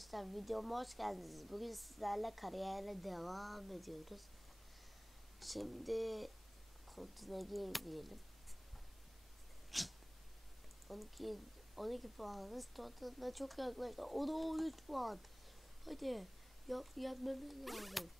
arkadaşlar videoma hoş geldiniz. Bugün sizlerle kariyere devam ediyoruz. Şimdi kontine gir diyelim. 12 12 puanız totalına çok yaklaştı. O da 13 puan. Hadi yap yapmamız lazım.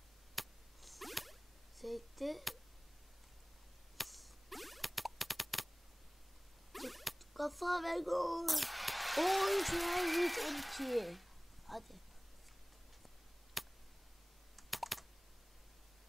Sekti. Kafa ve gol. 13 13 12. Hadi.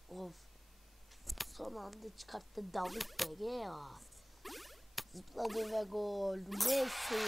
Of. Son anda çıkarttı David De Gea. Zıpladı ve gol. Messi.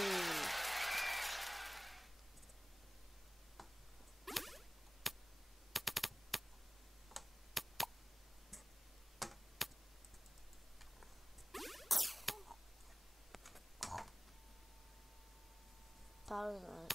Pardon.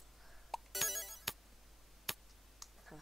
Hah,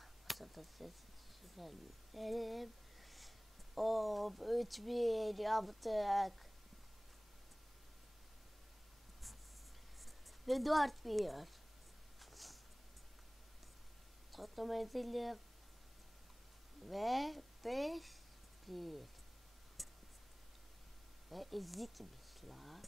sırada ses düzenleyelim. Of 3-1 yaptık. Ve 4-1. Tottenham edelim. Ve 5-1. Ve ezikmiş la.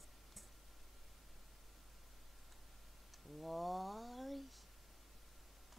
Vay.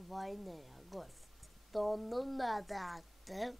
Vay ne ya gol. Dondum da da attım.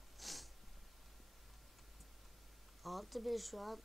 6-1 şu an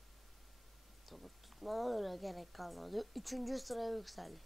topu tutmama gerek kalmadı. Üçüncü sıraya yükseldi.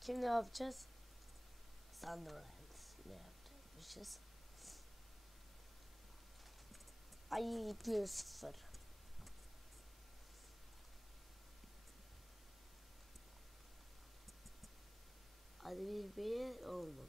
Kim ne yapacağız? Sunderland ne yapacakmışız? Ay 1-0. Hadi bir olmadı.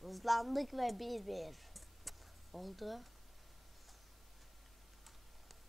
Hızlandık ve bir bir oldu.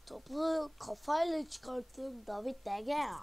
Topu kafayla çıkarttım David De Gea.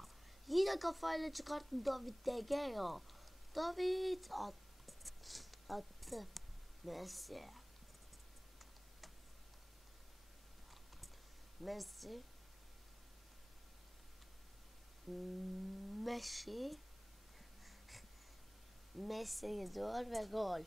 Yine kafayla çıkarttım David De Gea. David at, attı. Messi. Messi Messi Messi gidiyor ve gol.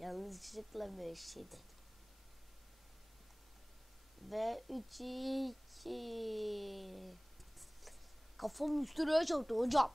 Yanlışlıkla Messi dedim. Ve 3-2 Kafam üstüne çarptı hocam.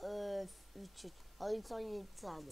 Öf 3-3 Hadi son 7 tane.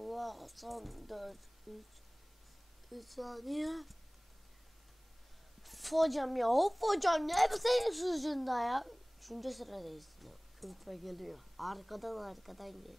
Allah son 4 3 3 saniye. Hocam ya of hocam ne bu senin suçunda ya. Üçüncü sıradayız. Kürpe geliyor. Arkadan arkadan geliyor.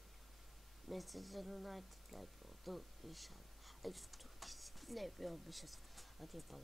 Manchester United'la oldu inşallah. Dur ne yapıyormuşuz. Hadi yapalım.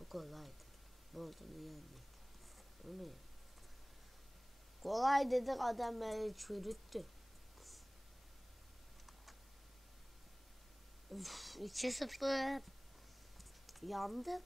Bu kolaydı. Bolton'u yendik. Bu ne? Kolay dedik adam beni çürüttü. 2-0. Yandı.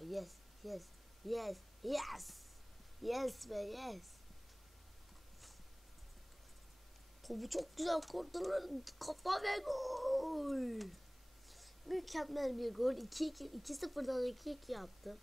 Yes, yes, yes, yes. Yes be yes. Topu çok güzel kurtarır. Kafa ve gol. Mükemmel bir gol. 2-2 2-0'dan 2-2 yaptım.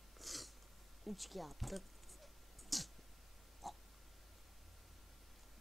3-2 yaptım.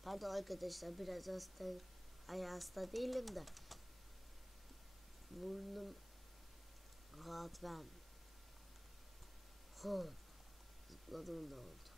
Pardon arkadaşlar biraz hasta ay hasta değilim de burnum rahat vermiyor. Ho zıpladım da oldu.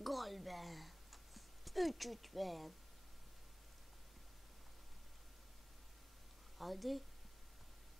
Gol be. 3-3 be. Hadi.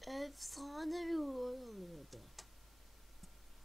Efsane bir gol oluyordu.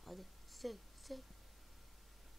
Hadi sek sek.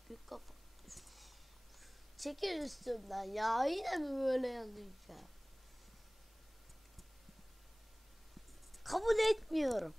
Büyük kafa. Çekil üstümden ya. Yine mi böyle yanlış ya? Kabul etmiyorum.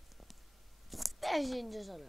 Beşinci soru.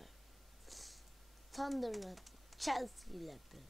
Sunderland Chelsea ile yapıyor.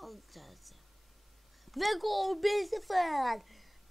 alacağız ya. Ve gol 1-0.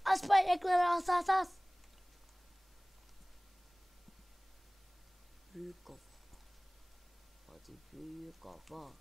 Aç bayrakları as as Büyük kafa. Hadi büyük kafa.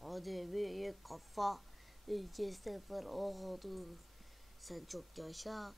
Hadi büyük kafa. 2-0 oldu. Sen çok yaşa.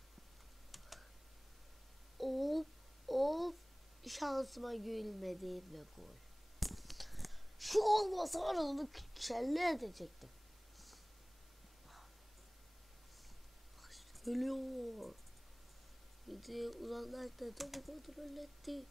Of of şansıma gülmedi ve gol. Şu olmasa onu kelle edecektim. Geliyor. Gidiyor uzaklaştı tabi kontrol etti.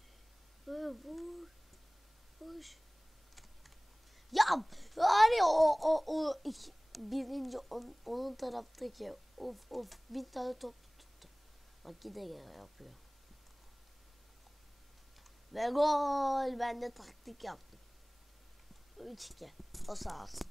Vur. Koş. Ya var ya o o o iki, birinci on, onun taraftaki of of bin tane top tuttu. Bak yine yapıyor. Ve gol. Ben de taktik yaptım. 3-2. O sağ olsun.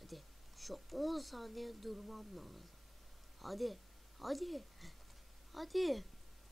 Hadi. Şu 10 saniye durmam lazım. Hadi. Hadi. Hadi.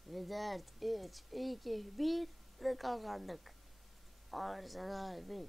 Ve 4, 3, 2, 1 ve kazandık. Arsenal 1.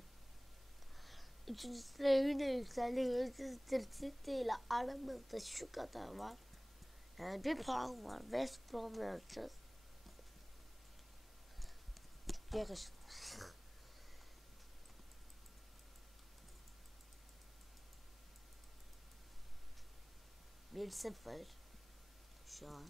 Üçüncü sıraya yine yükseldik. Manchester City ile aramızda şu kadar var. Yani bir puan var. West Brom'la yapacağız. Çok yakışıklı. Bir sıfır. Şu an.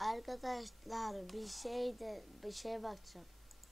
Arkadaşlar bir şey de bir şey bakacağım.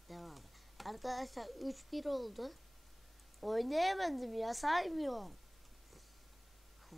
Devam. Arkadaşlar 3-1 oldu. Oynayamadım ya saymıyor. Heh,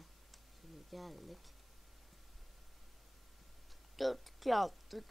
Şimdi geldik. 4-2 yaptık.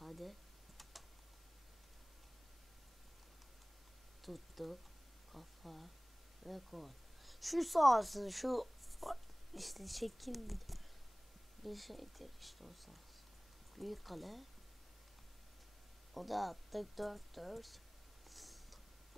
Hadi. Tuttuk. Kafa ve gol. Şu sağsın şu işte şekil mi? Bir şeydir işte o sağsın. Büyük kale. O da attık 4-4.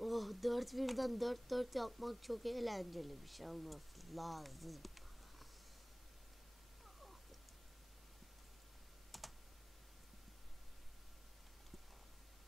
Oh 4 birden 4-4 yapmak çok eğlenceli bir şey olması lazım.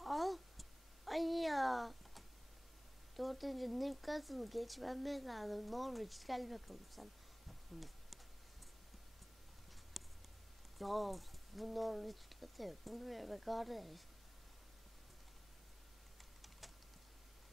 Al. Ay ya. Dördüncü Newcastle geçmem lazım. Norwich gel bakalım sen. Ya bu Norwich'le de yok. Bunu be kardeş.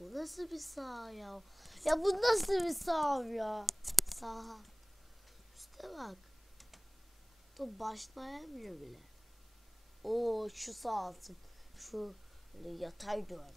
Bu nasıl bir saha ya? Ya bu nasıl bir saha ya? Saha. Üste bak. Top başlayamıyor bile. Oo şu sağ altın. Şu böyle yatay duvar.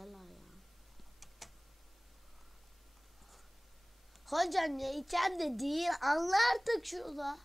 Güzel ayağı. Hocam ya içeride değil anla artık şurada.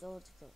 Doğru doğru.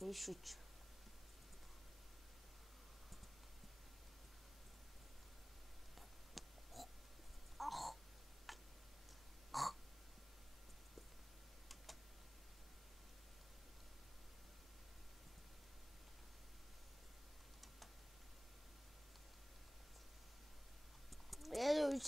Beş üç.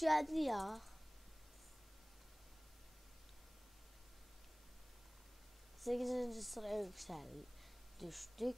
Geldi ya. Sekizinci sıraya yükseldi. Düştük.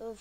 Öf.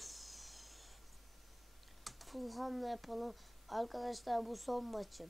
Fulham'la yapalım. Arkadaşlar bu son maçım.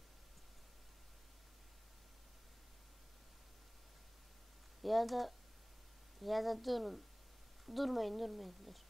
Ya da ya da durun. Durmayın durmayın dur.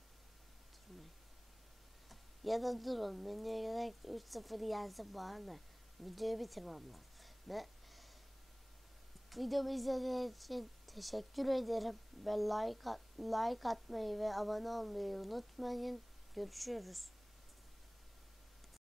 Ya da durun. Menüye gerek 3-0 yensin bana da. Videoyu bitirmem lazım. Ve videomu izlediğiniz için teşekkür ederim. Ve like, at- like atmayı ve abone olmayı unutmayın. Görüşürüz.